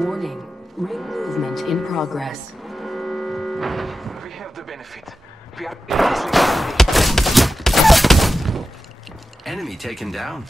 Warning. Ring movement in progress. We have the benefit. We are easily enemy. Enemy taken down.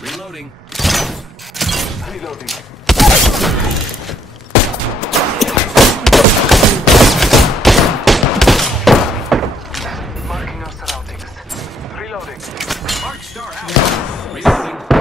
Reloading. Reloading. Marking our surroundings. Reloading. Mark star out. Reloading.